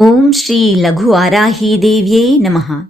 ఓం శ్రీ లఘు ఆరాహీదేవ్యే నమ.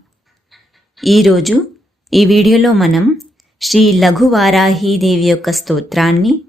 ఈరోజు ఈ వీడియోలో మనం శ్రీ లఘు వారాహీదేవి యొక్క స్తోత్రాన్ని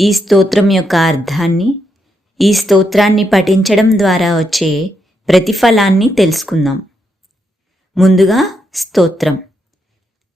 ఈ స్తోత్రం యొక్క అర్థాన్ని ఈ స్తోత్రాన్ని పఠించడం ద్వారా వచ్చే ప్రతిఫలాన్ని తెలుసుకుందాం. ముందుగా స్తోత్రం.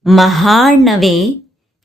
మహాణవే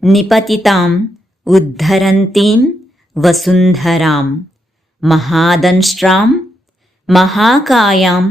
నిపతితాం ఉద్ధరంతీం వసుంధరాం మహాదంశ్రాం మహాకాయాం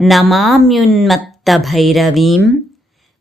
నమామ్యున్మత్తభైరవీం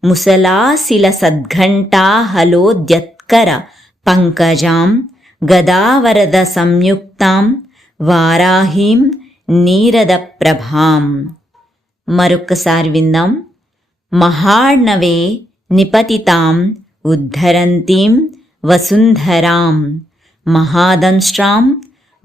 ముసలాశిలసద్ఘంటాహలోద్యత్కర పంకజాం గదావరద సంయుక్తాం వారాహీం నీరదప్రభాం మరొక్కసారి విందాం మహార్ణవే నిపతితాం ఉద్ధరంతీం వసుంధరాం మహాదంష్ట్రాం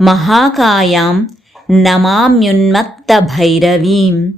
మహాకాయాం నమామ్యున్మత్తభైరవీం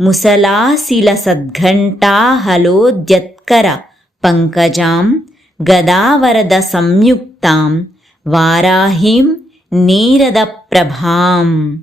ముసలాశిలసద్ఘంటాహలోద్యత్కర పంకజాం గదావరద సంయుక్తాం వారాహీం నీరదప్రభాం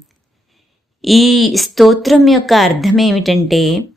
ఈ స్తోత్రం యొక్క అర్థం ఏమిటంటే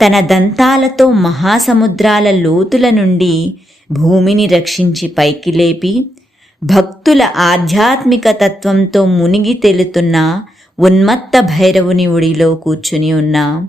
తన దంతాలతో మహాసముద్రాల లోతుల నుండి భూమిని రక్షించి పైకి లేపి భక్తుల ఆధ్యాత్మిక తత్వంతో మునిగి తేలుతున్న ఉన్మత్త భైరవుని ఒడిలో కూర్చుని ఉన్న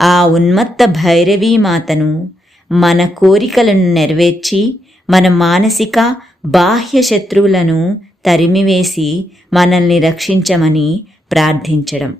ఆ ఉన్మత్త భైరవీ మాతను మన కోరికలను నెరవేర్చి మన మానసిక బాహ్య శత్రువులను తరిమివేసి మనల్ని రక్షించమని ప్రార్థించడం.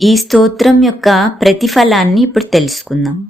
ఈ స్తోత్రం యొక్క ప్రతిఫలాన్ని ఇప్పుడు తెలుసుకుందాం.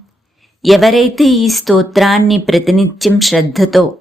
ఎవరైతే ఈ స్తోత్రాన్ని ప్రతినిత్యం శ్రద్ధతో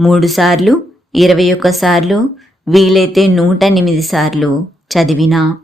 మూడుసార్లు ఇరవై ఒక్కసార్లు వీలైతే నూట ఎనిమిది సార్లు చదివినా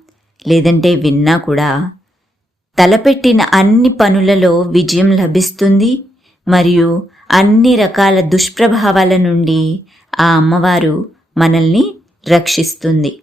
లేదంటే విన్నా కూడా. తలపెట్టిన అన్ని పనులలో విజయం లభిస్తుంది మరియు అన్ని రకాల దుష్ప్రభావాల నుండి ఆ అమ్మవారు మనల్ని రక్షిస్తుంది.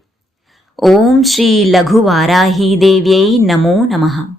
ఓం శ్రీ లఘువారాహీదేవ్యై నమో నమః.